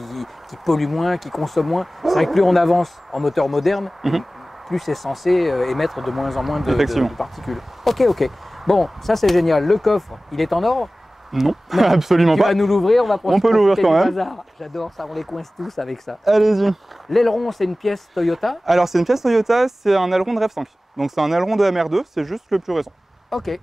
qui polluent moins, qui consomment moins. C'est vrai que plus on avance en moteur moderne, Mhm. plus c'est censé euh, émettre de moins en moins de, particules. Ok, ok. Bon, ça c'est génial. Le coffre, il est en ordre. Non, absolument Tu pas. vas nous l'ouvrir, on va On peut l'ouvrir quand même. J'adore ça, on les coince tous avec ça. Allez-y. L'aileron, c'est une pièce Toyota? Alors c'est une pièce Toyota, c'est un aileron de Rev 5. Donc c'est un aileron de MR2, c'est juste le plus récent. Ok.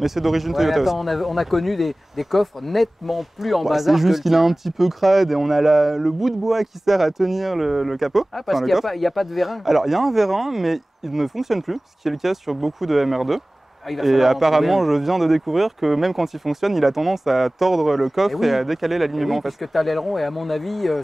Mais c'est d'origine Ouais, Toyota aussi. on, a, on a connu des, des coffres nettement plus en Bah, bazar. c'est que juste qu'il est tien. un petit peu crade et on a la- le bout de bois qui sert à tenir le, le capot. Ah, parce qu'il n'y a, pas- il y a pas de vérin. Alors il y a un vérin, mais il ne fonctionne plus, ce qui est le cas sur beaucoup de MR2. Ah, Et apparemment, je viens de découvrir que même quand il fonctionne, il a tendance à tordre le coffre Eh et, oui. à décaler l'alignement. oui, fait. puisque tu as l'aileron, et à mon avis, euh,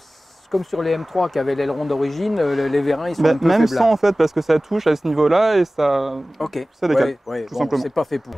comme sur les M3 qui avaient l'aileron d'origine, euh, le- les vérins, ils sont Bah, un peu même faiblards. sans en fait, parce que ça touche à ce niveau-là et ça. Ok. ça décale, Ouais, ouais, tout bon, simplement. C'est pas fait pour.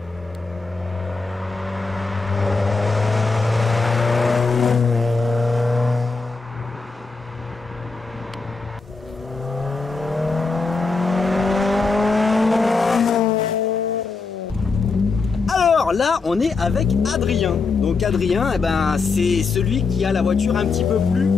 Alors là, on est avec Adrien. Donc Adrien, eh ben, c'est celui qui a la voiture un petit peu plus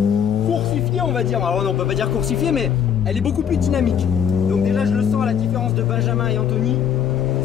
coursifiée, on va dire. Alors non, on peut pas dire coursifiée, mais elle est beaucoup plus dynamique. Donc déjà, je le sens à la différence de Benjamin et Anthony.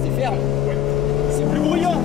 C'est ferme. C'est plus bruyant.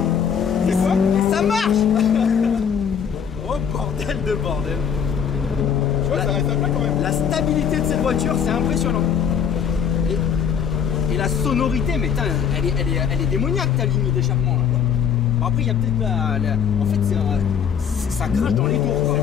C'est quoi? Et ça marche Oh bordel de bordel. La, la stabilité de cette voiture, c'est impressionnant. Et, et la sonorité, mais elle est, elle, est, elle est démoniaque ta ligne d'échappement. là, après, il y a peut-être la, En fait, c'est ça crache dans les tours. quoi.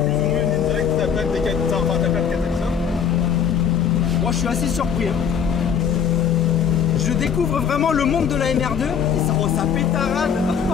Moi, je suis assez surpris. hein. Je découvre vraiment le monde de la MR2 et ça, oh, ça pétarade.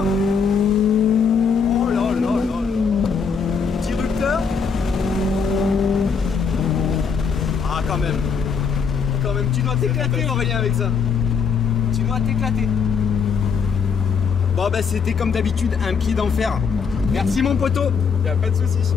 oh là là là. Petit rupteur. Ah, quand même. Quand même, tu dois t'éclater Aurélien avec ça. Tu dois t'éclater. Bon bah c'était comme d'habitude un pied d'enfer. Merci mon poteau. Y a pas de soucis.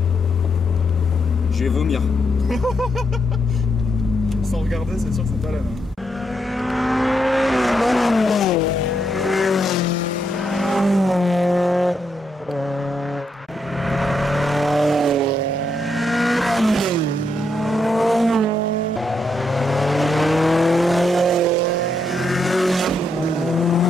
Je vais vomir. Sans regarder, c'est sûr que c'est pas la même.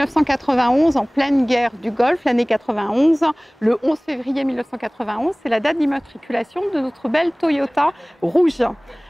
1991 en pleine guerre du Golfe, l'année 91, le 11 février 1991, c'est la date d'immatriculation de notre belle Toyota rouge.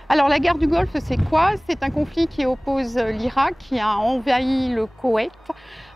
Alors la guerre du Golfe, c'est quoi? C'est un conflit qui oppose l'Irak, qui a envahi le Koweït,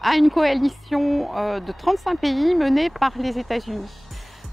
à une coalition euh, de 35 pays menée par les États-Unis.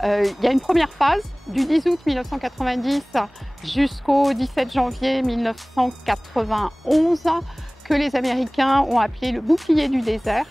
Euh, il y a une première phase du 10 août 1990 jusqu'au 17 janvier 1991 que les Américains ont appelé le bouclier du désert.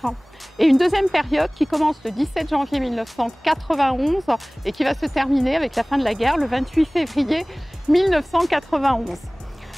Et une deuxième période qui commence le 17 janvier 1991 et qui va se terminer avec la fin de la guerre le 28 février 1991.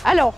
Alors,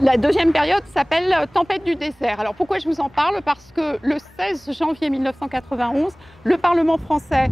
La deuxième période s'appelle Tempête du désert. Alors pourquoi je vous en parle? Parce que le 16 janvier 1991, le Parlement français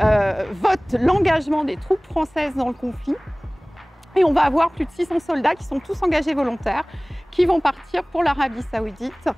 euh, vote l'engagement des troupes françaises dans le conflit. Et on va avoir plus de 600 soldats qui sont tous engagés volontaires, qui vont partir pour l'Arabie saoudite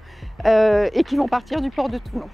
euh, et qui vont partir du port de Toulon.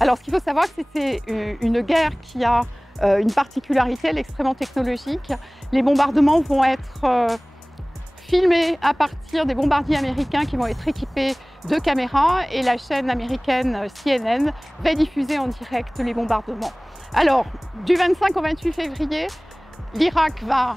Alors ce qu'il faut savoir, que c'est une guerre qui a euh, une particularité, elle est extrêmement technologique. Les bombardements vont être euh, filmés à partir des bombardiers américains qui vont être équipés de caméras et la chaîne américaine CNN va diffuser en direct les bombardements. Alors, du 25 au 28 février, l'Irak va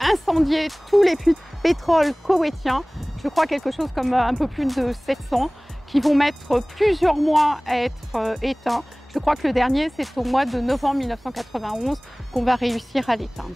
incendier tous les puits de pétrole koweïtiens, je crois quelque chose comme un peu plus de 700, qui vont mettre plusieurs mois à être euh, éteints. Je crois que le dernier, c'est au mois de novembre 1991 qu'on va réussir à l'éteindre.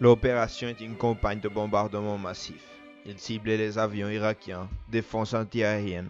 L'opération est une campagne de bombardement massif. Il ciblait les avions irakiens, défense antiaérienne,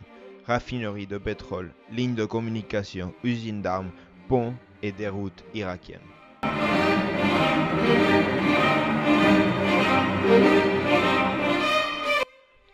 raffineries de pétrole, lignes de communication, usines d'armes, ponts et des routes irakiennes.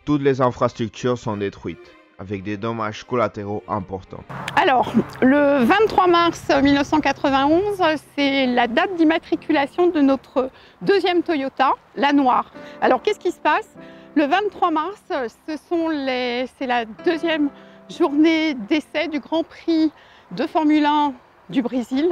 Toutes les infrastructures sont détruites, avec des dommages collatéraux importants. Alors, le 23 mars 1991, c'est la date d'immatriculation de notre deuxième Toyota, la noire. Alors, qu'est-ce qui se passe? Le 23 mars, c'est la deuxième journée d'essai du Grand Prix de Formule 1 du Brésil.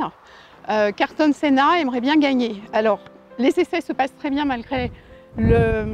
Euh, Carton Senna aimerait bien gagner. Alors, les essais se passent très bien malgré le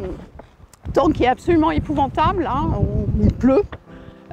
temps qui est absolument épouvantable. Hein. il pleut.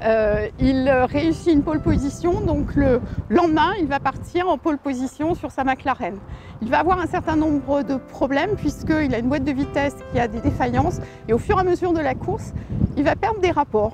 Euh, il réussit une pole position, donc le lendemain, il va partir en pole position sur sa McLaren. Il va avoir un certain nombre de problèmes puisqu'il a une boîte de vitesse qui a des défaillances et au fur et à mesure de la course, il va perdre des rapports.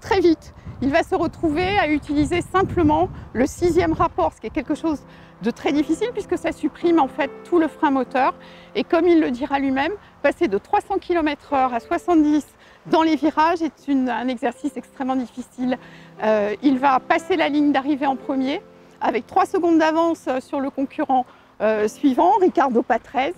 Très vite, il va se retrouver à utiliser simplement le sixième rapport, ce qui est quelque chose de très difficile puisque ça supprime en fait tout le frein moteur. Et comme il le dira lui-même, passer de 300 km/h à 70 dans les virages est un exercice extrêmement difficile. Euh, il va passer la ligne d'arrivée en premier avec 3 secondes d'avance sur le concurrent euh, suivant, Ricardo Patrese,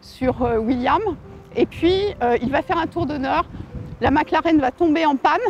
sur euh, William. Et puis il va faire un tour d'honneur. La McLaren va tomber en panne,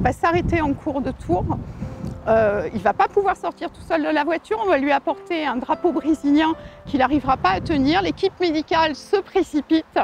va s'arrêter en cours de tour. Euh, il ne va pas pouvoir sortir tout seul de la voiture. On va lui apporter un drapeau brésilien qu'il n'arrivera pas à tenir. L'équipe médicale se précipite.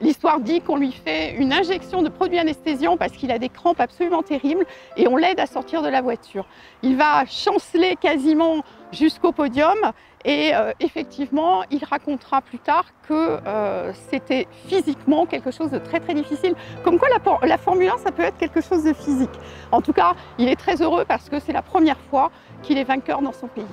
L'histoire dit qu'on lui fait une injection de produits anesthésiants parce qu'il a des crampes absolument terribles et on l'aide à sortir de la voiture. Il va chanceler quasiment jusqu'au podium et euh, effectivement, il racontera plus tard que euh, c'était physiquement quelque chose de très très difficile. Comme quoi la, la, Formule 1, ça peut être quelque chose de physique. En tout cas, il est très heureux parce que c'est la première fois qu'il est vainqueur dans son pays.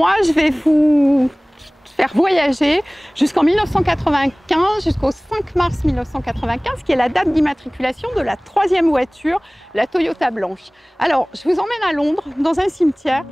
Moi, je vais vous faire voyager jusqu'en 1995, jusqu'au 5 mars 1995, qui est la date d'immatriculation de la troisième voiture, la Toyota blanche. Alors, je vous emmène à Londres, dans un cimetière,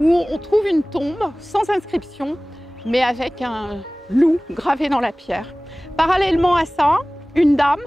où on trouve une tombe sans inscription, mais avec un loup gravé dans la pierre. Parallèlement à ça, une dame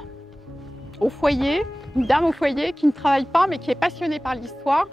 au foyer, une dame au foyer qui ne travaille pas, mais qui est passionnée par l'histoire,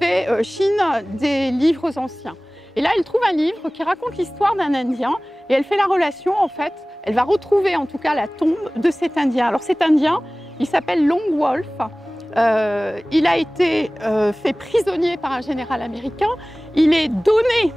fait euh, chine des livres anciens. Et là, elle trouve un livre qui raconte l'histoire d'un Indien et elle fait la relation, en fait, elle va retrouver en tout cas la tombe de cet Indien. Alors cet Indien, il s'appelle Long Wolf. Euh, il a été euh, fait prisonnier par un général américain. Il est donné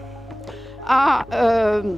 à euh,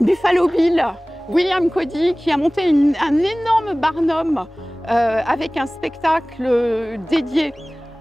Buffalo Bill, William Cody, qui a monté un énorme barnum avec un spectacle dédié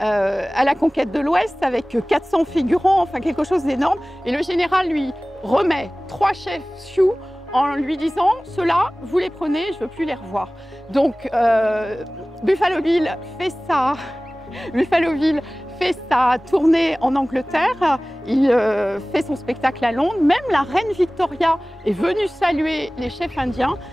à la conquête de l'Ouest avec 400 figurants, enfin quelque chose d'énorme. Et le général lui remet trois chefs Sioux en lui disant ceux-là, vous les prenez, je ne veux plus les revoir. Donc euh, Buffalo Bill fait ça. Buffalo Bill fait sa tournée en Angleterre, il euh, fait son spectacle à Londres. Même la reine Victoria est venue saluer les chefs indiens.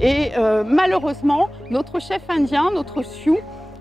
Et euh, malheureusement, notre chef indien, notre Sioux,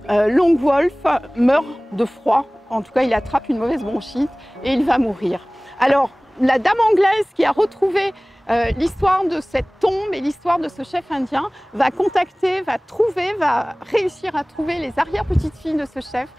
euh, Long Wolf, meurt de froid. En tout cas, il attrape une mauvaise bronchite et il va mourir. Alors, la dame anglaise qui a retrouvé euh, l'histoire de cette tombe et l'histoire de ce chef indien va contacter, va trouver, va réussir à trouver les arrière-petites-filles de ce chef,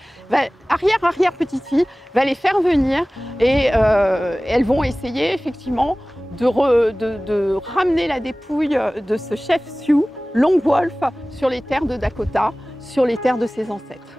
arrière-arrière-petites-filles, va les faire venir et euh, elles vont essayer effectivement de ramener la dépouille de ce chef Sioux, Long Wolf, sur les terres de Dakota, sur les terres de ses ancêtres.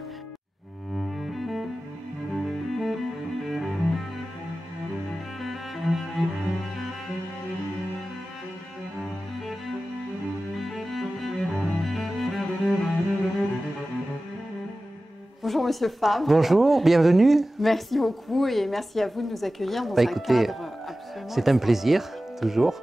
Bonjour Monsieur Favre. Bonjour, bienvenue. Merci beaucoup et merci à vous de nous accueillir dans Bah, un écoutez, cadre absolument C'est un plaisir, toujours.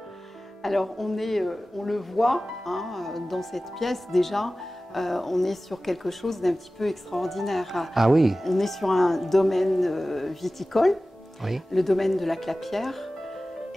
Alors, on, est, euh, on le voit hein, euh, dans cette pièce déjà, euh, on est sur quelque chose d'un petit peu extraordinaire. Ah oui, On est sur un domaine euh, viticole, oui. le domaine de la clapière.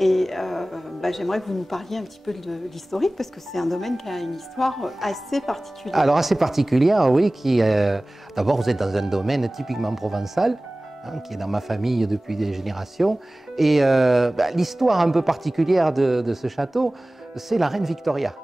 Et euh, bah, j'aimerais que vous nous parliez un petit peu de l'historique parce que c'est un domaine qui a une histoire assez particulière. Alors assez particulière, oui, qui euh, d'abord vous êtes dans un domaine typiquement provençal, hein, qui est dans ma famille depuis des générations. Et euh, bah, l'histoire un peu particulière de, de ce château, c'est la reine Victoria.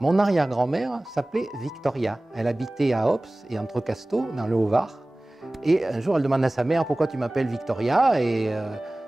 Mon arrière-grand-mère s'appelait Victoria. Elle habitait à Ops et entre Casteau, dans le Haut-Var. Et un jour, elle demande à sa mère pourquoi tu m'appelles Victoria? Et euh,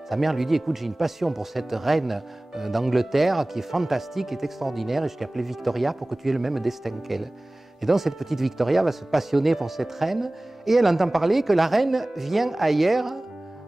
sa mère lui dit Écoute, j'ai une passion pour cette reine euh, d'Angleterre qui est fantastique, qui est extraordinaire, et je t'ai appelée Victoria pour que tu aies le même destin qu'elle. Et donc, cette petite Victoria va se passionner pour cette reine. Et elle entend parler que la reine vient ailleurs.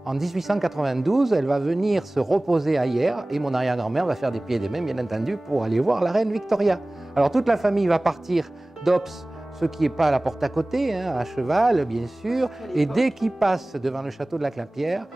En 1892, elle va venir se reposer ailleurs et mon arrière-grand-mère va faire des pieds et des mains, bien entendu, pour aller voir la reine Victoria. Alors toute la famille va partir d'Ops, ce qui n'est pas à la porte à côté, hein, à cheval, bien sûr. Et dès qu'ils passent devant le château de la Clapière,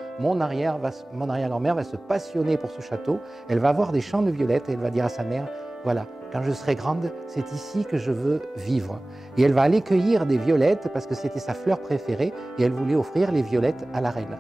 arrière mon arrière-grand-mère va se passionner pour ce château. Elle va voir des champs de violettes et elle va dire à sa mère Voilà, quand je serai grande, c'est ici que je veux vivre. Et elle va aller cueillir des violettes parce que c'était sa fleur préférée et elle voulait offrir les violettes à la reine.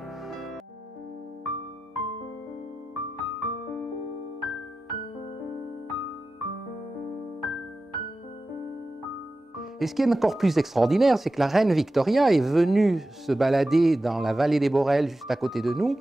Et ce qui est encore plus extraordinaire, c'est que la reine Victoria est venue se balader dans la vallée des Borels, juste à côté de nous,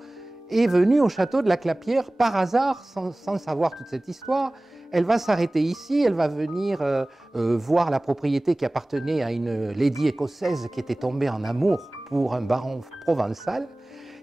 est venue au château de la Clapière par hasard, sans, sans savoir toute cette histoire. Elle va s'arrêter ici, elle va venir euh, euh, voir la propriété qui appartenait à une lady écossaise qui était tombée en amour pour un baron provençal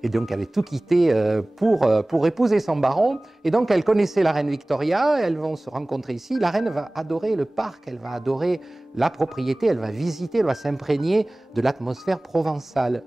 et donc avait tout quitté euh, pour, euh, pour épouser son baron. Et donc elle connaissait la reine Victoria, elles vont se rencontrer ici. La reine va adorer le parc, elle va adorer la propriété, elle va visiter, elle va s'imprégner de l'atmosphère provençale.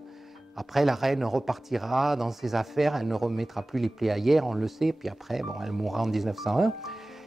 Après, la reine repartira dans ses affaires, elle ne remettra plus les plaies hier, on le sait, puis après, bon, elle mourra en 1901.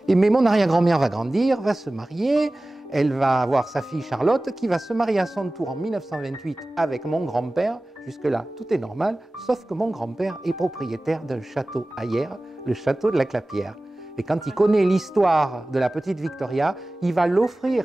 Et, mais mon arrière-grand-mère va grandir, va se marier, elle va avoir sa fille Charlotte qui va se marier à son tour en 1928 avec mon grand-père. Jusque-là, tout est normal, sauf que mon grand-père est propriétaire d'un château ailleurs, le château de la Clapière. Et quand il connaît l'histoire de la petite Victoria, il va l'offrir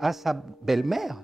à sa belle-mère,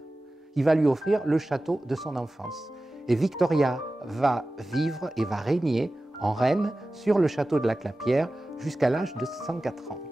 il va lui offrir le château de son enfance. Et Victoria va vivre et va régner en reine sur le château de la Clapière jusqu'à l'âge de 104 ans.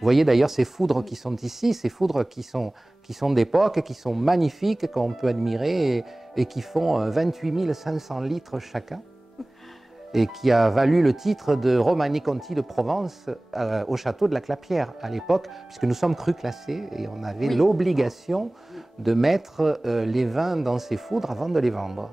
Vous voyez d'ailleurs ces foudres qui sont ici, ces foudres qui sont, qui sont d'époque, qui sont magnifiques, qu'on peut admirer et, et qui font euh, 28 500 litres chacun et qui a valu le titre de Romani Conti de Provence euh, au château de la Clapière à l'époque, puisque nous sommes crus classés et on avait Oui. l'obligation de mettre euh, les vins dans ces foudres avant de les vendre.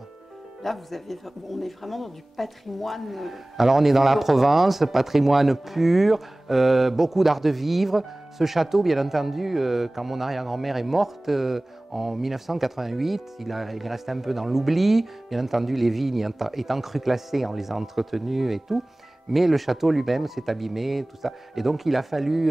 Là, vous avez, on est vraiment dans du patrimoine. euh, Alors on est dans la Pur. Provence, patrimoine pur, euh, beaucoup d'art de vivre. Ce château, bien entendu, euh, quand mon arrière-grand-mère est morte euh, en 1988, il, a- il est resté un peu dans l'oubli. Bien entendu, les vignes étant- crues classées, on les a entretenues et tout. Mais le château lui-même s'est abîmé, tout ça. Et donc il a fallu,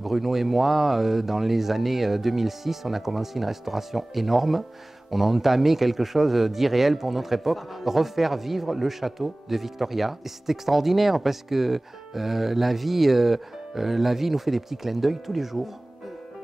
Bruno et moi, dans les années euh, 2006, on a commencé une restauration énorme on a entamé quelque chose d'irréel pour notre époque, refaire vivre le château de Victoria. C'est extraordinaire parce que euh, la, vie, euh, euh, la vie nous fait des petits clins d'œil tous les jours.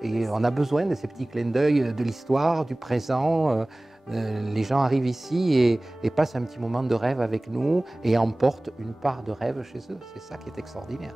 Et on a besoin de ces petits clins d'œil de l'histoire, du présent. Euh, les gens arrivent ici et, et passent un petit moment de rêve avec nous et emportent une part de rêve chez eux. C'est ça qui est extraordinaire.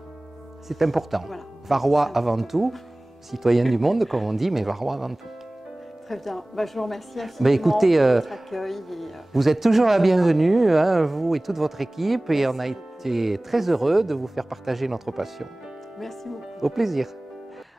C'est important. Voilà. Varois avant tout, citoyen du monde, comme on dit, mais Varois avant tout. Très bien. Bah, je vous remercie Bah, écoutez, pour euh, votre accueil. et, euh, Vous êtes toujours la bienvenue, hein, vous et toute votre équipe, et on a été très heureux de vous faire partager notre passion. merci beaucoup. Au plaisir.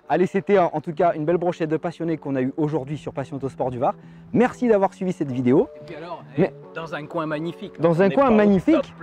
Allez, c'était en en tout cas une belle brochette de passionnés qu'on a eu aujourd'hui sur Passion Autosport du Var. Merci d'avoir suivi cette vidéo. Et puis alors, Mais- dans un coin magnifique. Dans un coin magnifique.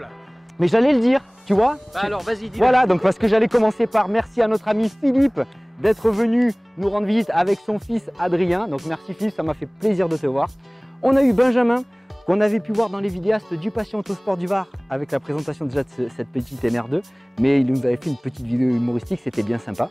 Mais j'allais le dire, tu vois Bah alors, vas-y, dis Voilà, donc parce que j'allais commencer par merci à notre ami Philippe d'être venu nous rendre visite avec son fils Adrien. Donc merci Philippe, ça m'a fait plaisir de te voir. On a eu Benjamin qu'on avait pu voir dans les vidéastes du Passion Autosport du Var avec la présentation déjà de ce- cette petite NR2. Mais il nous avait fait une petite vidéo humoristique, c'était bien sympa.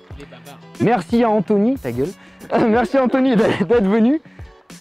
Merci à Anthony, ta gueule. Merci Anthony d'être venu.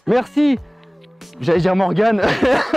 Merci, j'allais dire Morgane.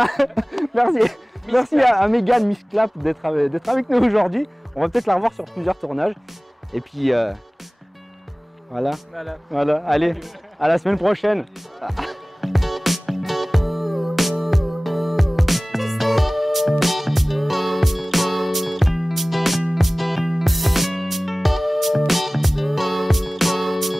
Merci, merci à, à Mégane Miss Clap d'être avec, d'être avec nous aujourd'hui. On va peut-être la revoir sur plusieurs tournages. Et puis euh, voilà, Voilà. voilà. Allez, à la semaine prochaine.